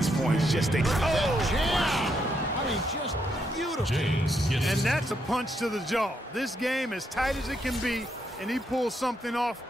defense points. Just a oh, wow. I mean, just beautiful. James yes. And that's a punch to the jaw. This game as tight as it can be, and he pulls something off